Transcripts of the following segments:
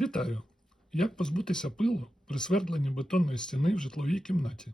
Вітаю! Як позбутися пилу при свердленні бетонної стіни в житловій кімнаті?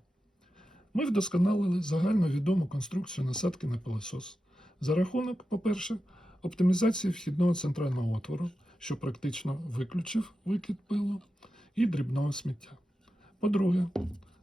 Ми вдосконалили загальновідому конструкцію насадки на пилосос за рахунок, по-перше, оптимізації вхідного центрального отвору, що практично виключив викид пилу і дрібного сміття. По-друге,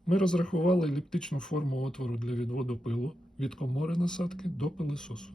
ми розрахували еліптичну форму отвору для відводу пилу від комори насадки до пилососу.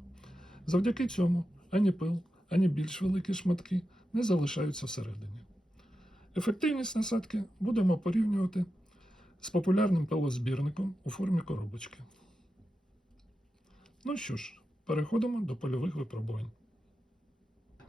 Завдяки цьому ані пил, ані більш великі шматки не залишаються всередині. Ефективність насадки будемо порівнювати з популярним пилозбірником у формі коробочки. Ну що ж, переходимо до польових випробувань.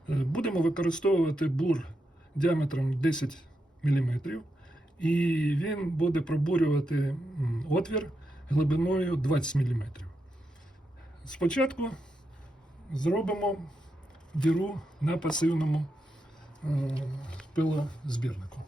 Е, Будемо використовувати бур діаметром 10 мм, і він буде пробурювати отвір глибиною 20 мм. Спочатку зробимо діру на пасивному пилозбірнику.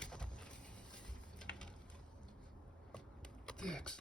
Текс.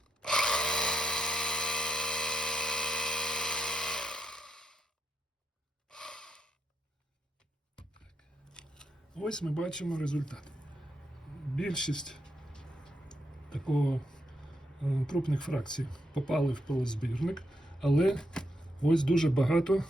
Ось ми бачимо результат. Більшість такого е, крупних фракцій попали в пилозбірник, але ось дуже багато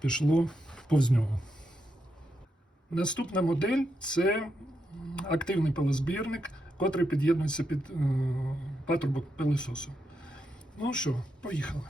пішло повз нього. Наступна модель це активний пилозбірник, котрий під'єднується під е, патрубок пилососу. Ну що, поїхали.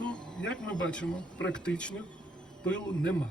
Ну, як ми бачимо, практично пилу нема.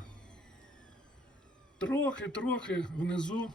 Трохи-трохи внизу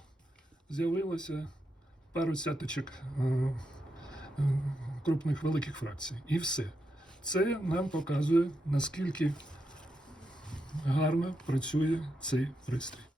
з'явилося пару цяточок е, е, крупних великих фракцій. І все. Це нам показує, наскільки гарно працює цей пристрій.